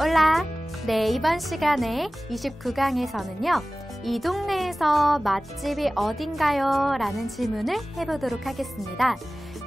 올라! 네, 이번 시간에 29강에서는요. 이 동네에서 맛집이 어딘가요? 라는 질문을 해보도록 하겠습니다.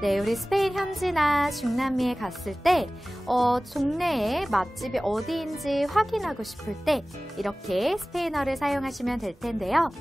네, 우리 스페인 현지나 중남미에 갔을 때, 어, 동네에 맛집이 어디인지 확인하고 싶을 때, 이렇게 스페인어를 사용하시면 될 텐데요.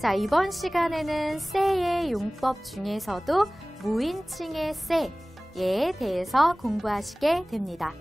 자, 이번 시간에는 세의 용법 중에서도 무인칭의 세에 대해서 공부하시게 됩니다.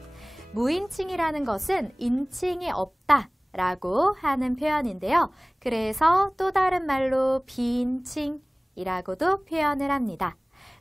무인칭이라는 것은 인칭이 없다. 라고 하는 표현인데요. 그래서 또 다른 말로 비인칭이라고도 표현을 합니다.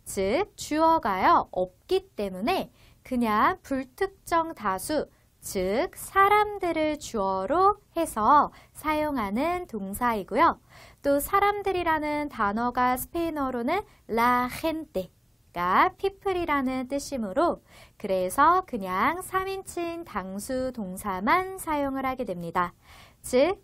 즉, 주어가요, 없기 때문에 그냥 불특정 다수, 즉, 사람들을 주어로 해서 사용하는 동사이고요. 또 사람들이라는 단어가 스페인어로는 la gente, 가 people이라는 뜻이므로 그래서 그냥 3인칭 당수 동사만 사용을 하게 됩니다. 즉,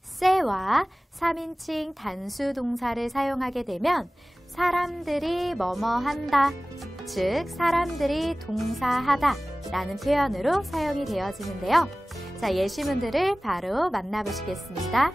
세와 3인칭 단수 동사를 사용하게 되면 사람들이 뭐뭐 한다, 즉 사람들이 동사하다 라는 표현으로 사용이 되어지는데요. 자, 예시문들을 바로 만나보시겠습니다.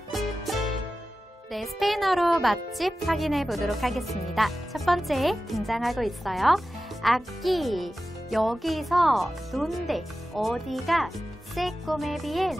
네, 스페인어로 맛집 확인해 보도록 하겠습니다. 첫 번째 등장하고 있어요. 악기 여기서 논데 어디가 세꼬메비엔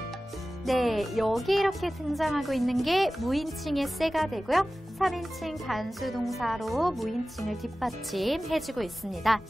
네, 여기 이렇게 등장하고 있는 게 무인칭의 세가 되고요. 3인칭 단수 동사로 무인칭을 뒷받침해주고 있습니다.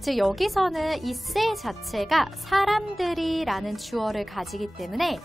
즉 여기서는 이 세 자체가 사람들이라는 주어를 가지기 때문에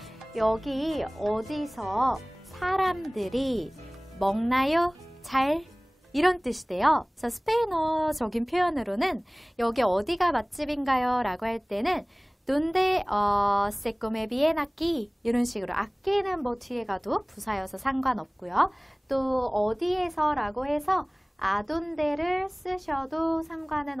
여기 어디서 사람들이 먹나요? 잘? 이런 뜻이돼요. 그래서 스페인어적인 표현으로는 여기 어디가 맛집인가요? 라고 할 때는 donde 어, come bien aquí 이런 식으로 아끼는 뭐 뒤에 가도 부사여서 상관없고요. 또 어디에서 라고 해서 아돈데를 쓰셔도 상관은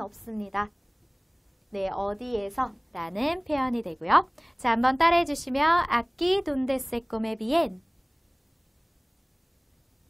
없습니다. 네, 어디에서 라는 표현이 되고요. 자, 한번 따라해 주시면 donde se come bien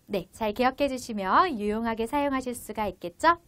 네, 잘 기억해 주시면 유용하게 사용하실 수가 있겠죠?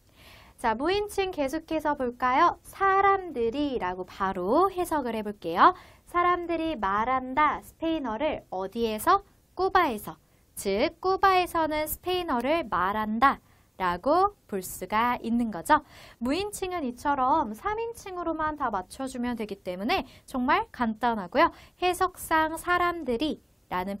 자, 무인칭 계속해서 볼까요? 사람들이 라고 바로 해석을 해볼게요. 사람들이 말한다 스페인어를 어디에서? 꾸바에서. 즉, 꾸바에서는 스페인어를 말한다. 라고 볼 수가 있는 거죠. 무인칭은 이처럼 3인칭으로만 다 맞춰주면 되기 때문에 정말 간단하고요. 해석상 사람들이 라는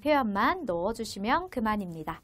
표현만 넣어주시면 그만입니다.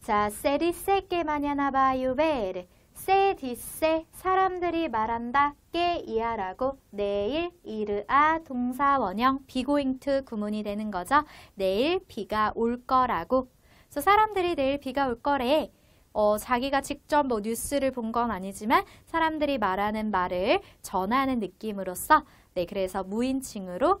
자, 세리세 게 마냐나 바유 베르 세디세 사람들이 말한다 깨 이하라고 내일 이르아 동사 원형 비고잉트 구문이 되는 거죠. 내일 비가 올 거라고. 사람들이 내일 비가 올 거래. 어, 자기가 직접 뭐 뉴스를 본 건 아니지만 사람들이 말하는 말을 전하는 느낌으로써 네, 그래서 무인칭으로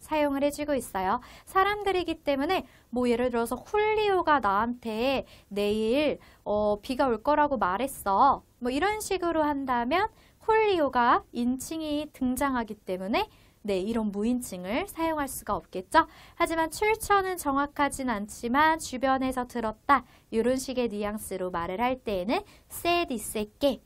사용을 해주고 있어요. 사람들이기 때문에 뭐 예를 들어서 훌리오가 나한테 내일 어, 비가 올 거라고 말했어. 뭐 이런 식으로 한다면 훌리오가 인칭이 등장하기 때문에 네, 이런 무인칭을 사용할 수가 없겠죠. 하지만 출처는 정확하진 않지만 주변에서 들었다. 이런 식의 뉘앙스로 말을 할 때에는 세 디세께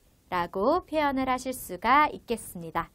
라고 표현을 하실 수가 있겠습니다.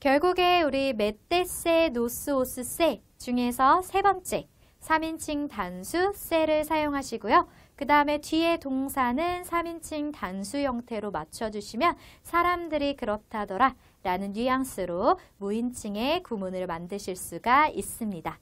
결국에 우리 메떼세, 노스오스세 중에서 세 번째 3인칭 단수 세를 사용하시고요. 그 다음에 뒤에 동사는 3인칭 단수 형태로 맞춰주시면 사람들이 그렇다더라 라는 뉘앙스로 무인칭의 구문을 만드실 수가 있습니다.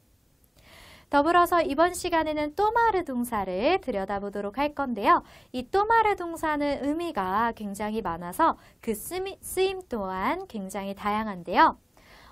더불어서 이번 시간에는 또마르 동사를 들여다보도록 할 건데요. 이 또마르 동사는 의미가 굉장히 많아서 그 쓰임 또한 굉장히 다양한데요.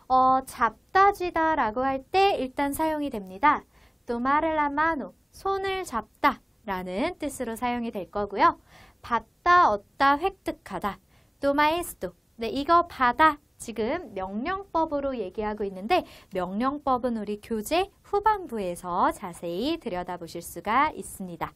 어, 잡다 쥐다 라고 할 때 일단 사용이 됩니다. 또마르 라 마노, 손을 잡다 라는 뜻으로 사용이 될 거고요. 받다, 얻다, 획득하다. 또마에스도, 네, 이거 받아 지금 명령법으로 얘기하고 있는데 명령법은 우리 교재 후반부에서 자세히 들여다보실 수가 있습니다.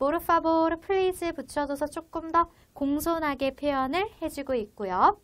favor, please 붙여줘서 조금 더 공손하게 표현을 해주고 있고요.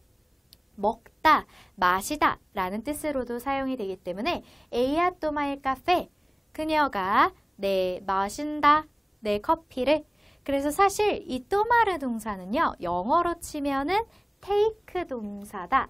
먹다, 마시다 라는 뜻으로도 사용이 되기 때문에 에이아 또마일 카페 그녀가 내 마신다 내 커피를 그래서 사실 이 또마르 동사는요 영어로 치면은 take 동사다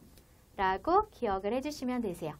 라고 기억을 해주시면 되세요.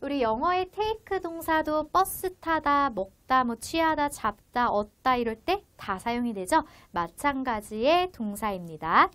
우리 영어의 take 동사도 버스 타다, 먹다, 뭐 취하다, 잡다, 얻다 이럴 때 다 사용이 되죠. 마찬가지의 동사입니다.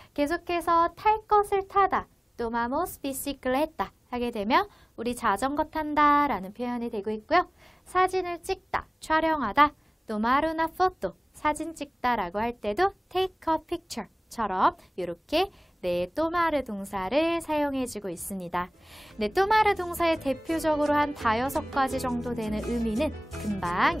계속해서 탈 것을 타다, 또마모스 비시클레타 하게 되면 우리 자전거 탄다 라는 표현이 되고 있고요. 사진을 찍다, 촬영하다, 또마루나 포토, 사진 찍다 라고 할 때도 take a picture 처럼 이렇게 네, 또마르 동사를 사용해주고 있습니다. 네, 또마르 동사의 대표적으로 한 다여섯 가지 정도 되는 의미는 금방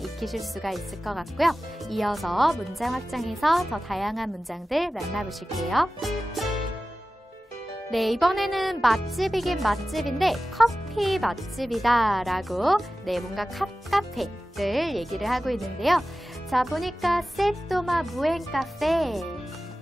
익히실 수가 있을 것 같고요. 이어서 문장 확장에서 더 다양한 문장들 만나보실게요. 네, 이번에는 맛집이긴 맛집인데 커피 맛집이다 라고 네, 뭔가 카, 카페를 얘기를 하고 있는데요. 자, 보니까 세토마 무엔 카페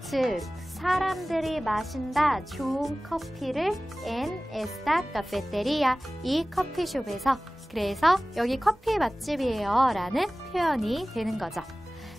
즉 사람들이 마신다 좋은 커피를 en esta cafeteria 이 커피숍에서 그래서 여기 커피 맛집이에요 라는 표현이 되는 거죠.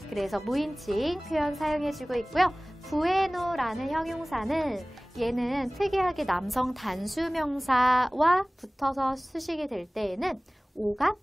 그래서 무인칭 표현 사용해주고 있고요. 부에노라는 형용사는 얘는 특이하게 남성 단수명사와 붙어서 수식이 될 때에는 오가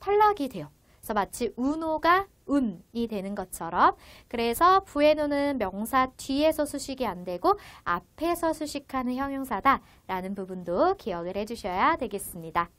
탈락이 돼요. 그래서 마치 운오가 운이 되는 것처럼 그래서 부에노는 명사 뒤에서 수식이 안 되고 앞에서 수식하는 형용사다 라는 부분도 기억을 해주셔야 되겠습니다.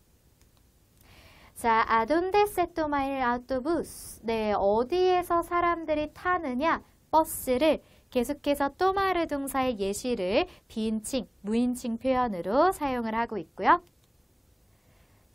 자, adónde se toma el autobús. 네, 어디에서 사람들이 타느냐? 버스를 계속해서 tomar 동사의 예시를 비인칭, 무인칭 표현으로 사용을 하고 있고요.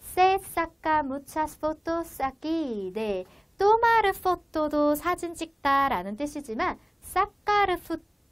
Se sacan muchas fotos aquí. 네, tomar foto도 사진 찍다라는 뜻이지만 sacar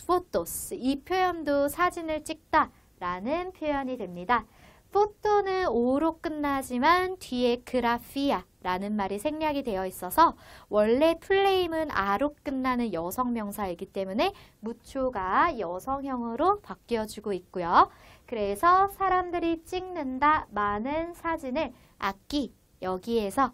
fotos 이 표현도 사진을 찍다라는 표현이 됩니다. 포토는 오로 끝나지만 뒤에 그라피아라는 말이 생략이 되어 있어서 원래 플레임은 아로 끝나는 여성 명사이기 때문에 무초가 여성형으로 바뀌어주고 있고요. 그래서 사람들이 찍는다 많은 사진을 악기 여기에서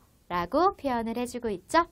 라고 표현을 해주고 있죠.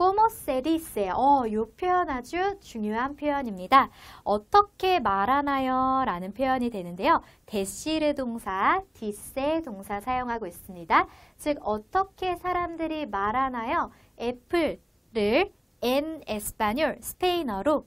꼬모세디세, 어, 이 표현 아주 중요한 표현입니다. 어떻게 말하나요? 라는 표현이 되는데요. 데시르 동사, 디세 동사 사용하고 있습니다. 즉, 어떻게 사람들이 말하나요? 애플을 en español, 스페인어로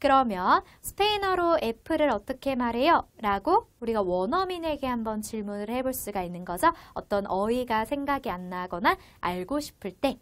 그러면 스페인어로 애플을 어떻게 말해요? 라고 우리가 원어민에게 한번 질문을 해볼 수가 있는 거죠. 어떤 어휘가 생각이 안 나거나 알고 싶을 때.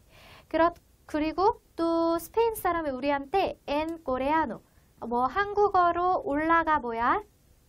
그렇, 그리고 또 스페인 사람이 우리한테 en coreano, 뭐 한국어로 올라가 뭐야?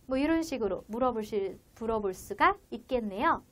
뭐 이런 식으로 물어볼, 물어볼 수가 있겠네요.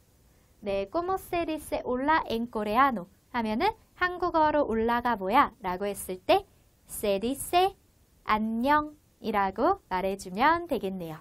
네, como se dice hola en coreano 하면은 한국어로 올라가 뭐야? 라고 했을 때 se dice 안녕이라고 말해주면 되겠네요.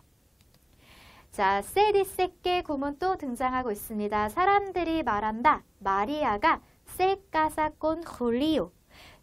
자, 세디세께 구문 또 등장하고 있습니다. 사람들이 말한다. 마리아가 세까사콘 훌리오.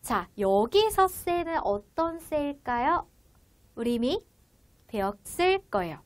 자, 여기서 세는 어떤 세일까요? 우리 이미 배웠을 거예요.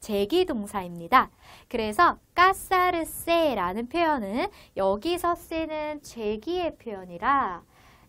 제기 동사입니다. 그래서 까사르세라는 표현은 여기서 세는 제기의 표현이라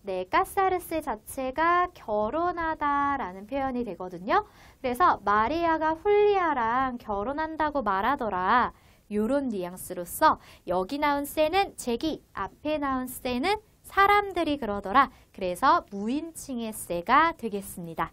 네, 까사르스 자체가 결혼하다라는 표현이 되거든요. 그래서 마리아가 훌리아랑 결혼한다고 말하더라. 요런 뉘앙스로서 여기 나온 쎄는 제기, 앞에 나온 쎄는 사람들이 그러더라. 그래서 무인칭의 쎄가 되겠습니다.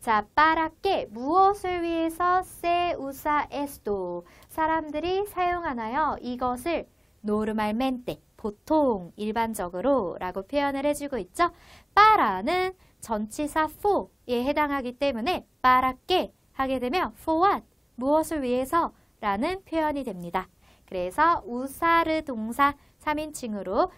자, 빠랗게 무엇을 위해서 세 우사 에스도 사람들이 사용하나요? 이것을 노르말멘테 보통 일반적으로 라고 표현을 해주고 있죠. 빠라는 전치사 for에 해당하기 때문에 빠랗게 하게 되면 for what? 무엇을 위해서? 라는 표현이 됩니다. 그래서 우사르 동사 3인칭으로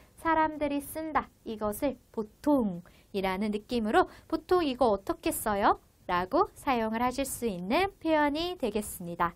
사람들이 쓴다. 이것을 보통이라는 느낌으로 보통 이거 어떻게 써요? 라고 사용을 하실 수 있는 표현이 되겠습니다.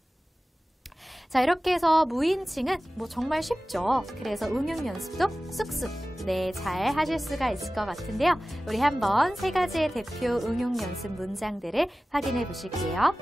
자 이렇게 해서 무인칭은 뭐 정말 쉽죠. 그래서 응용 연습도 쑥쑥 네, 잘 하실 수가 있을 것 같은데요. 우리 한번 세 가지의 대표 응용 연습 문장들을 확인해 보실게요.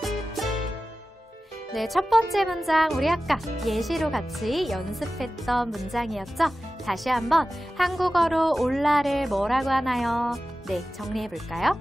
네, 첫 번째 문장 우리 아까 예시로 같이 연습했던 문장이었죠. 다시 한번 한국어로 올라를 뭐라고 하나요? 네, 정리해 볼까요?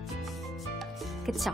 그쵸?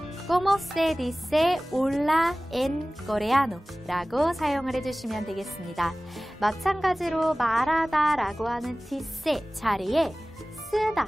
Se dice hola en coreano? 라고 사용을 해주시면 되겠습니다. 마찬가지로 말하다 라고 하는 dice 자리에 쓰다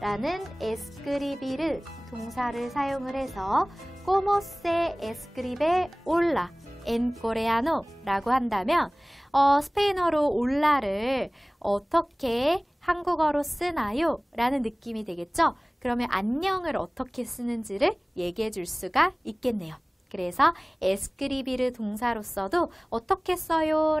라는 escribir 동사를 사용을 해서 como se escribe hola en coreano 라고 한다면 어, 스페인어로 올라를 어떻게 한국어로 쓰나요? 라는 느낌이 되겠죠? 그러면 안녕을 어떻게 쓰는지를 얘기해 줄 수가 있겠네요. 그래서 에스크리비르 동사로서도 어떻게 써요?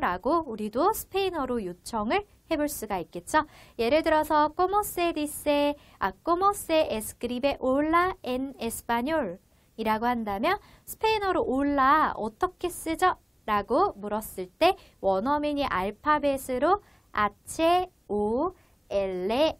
라고 우리도 스페인어로 요청을 해볼 수가 있겠죠. 예를 들어서 ¿Cómo se dice? 아, ¿Cómo se escribe hola en español? 이라고 한다면 스페인어로 올라 어떻게 쓰죠? 라고 물었을 때 원어민이 알파벳으로 H, O, L, A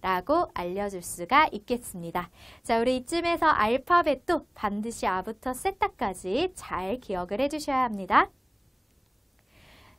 라고 알려줄 수가 있겠습니다. 자, 우리 이쯤에서 알파벳도 반드시 아부터 세타까지 잘 기억을 해주셔야 합니다.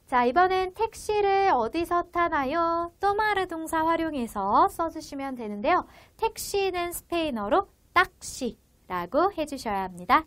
자, 이번엔 택시를 어디서 타나요? 또마르 동사 활용해서 써주시면 되는데요. 택시는 스페인어로 딱시 라고 해주셔야 합니다.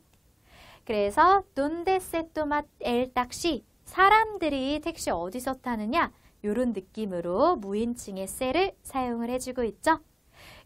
그래서 se toma el taxi? 사람들이 택시 어디서 타느냐? 이런 느낌으로 무인칭의 세를 사용을 해주고 있죠.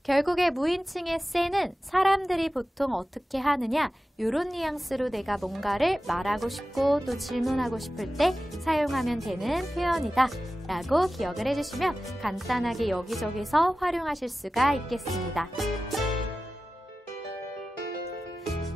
결국에 무인칭의 세는 사람들이 보통 어떻게 하느냐 이런 뉘앙스로 내가 뭔가를 말하고 싶고 또 질문하고 싶을 때 사용하면 되는 표현이다 라고 기억을 해주시면 간단하게 여기저기서 활용하실 수가 있겠습니다.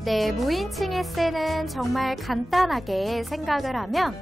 네, 무인칭의 세는 정말 간단하게 생각을 하면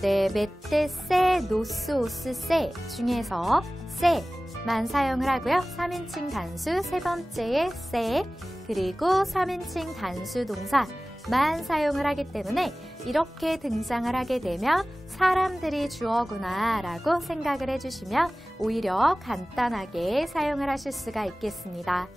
네, 메테 세, 노스, 오스, 세 중에서 세만 사용을 하고요. 3인칭 단수 세 번째에 세, 그리고 3인칭 단수 동사만 사용을 하기 때문에 이렇게 등장을 하게 되면 사람들이 주어구나 라고 생각을 해주시면 오히려 간단하게 사용을 하실 수가 있겠습니다.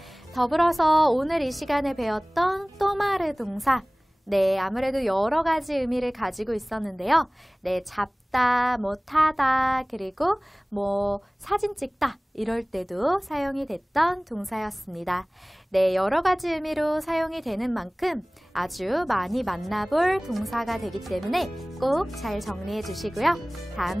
더불어서 오늘 이 시간에 배웠던 또마르 동사 네, 아무래도 여러 가지 의미를 가지고 있었는데요. 네, 잡다, 뭐 타다, 그리고 뭐 사진 찍다 이럴 때도 사용이 됐던 동사였습니다. 네, 여러 가지 의미로 사용이 되는 만큼 아주 많이 만나볼 동사가 되기 때문에 꼭 잘 정리해 주시고요. 다음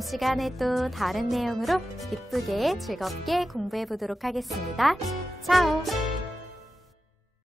시간에 또 다른 내용으로 기쁘게 즐겁게 공부해 보도록 하겠습니다. 차오!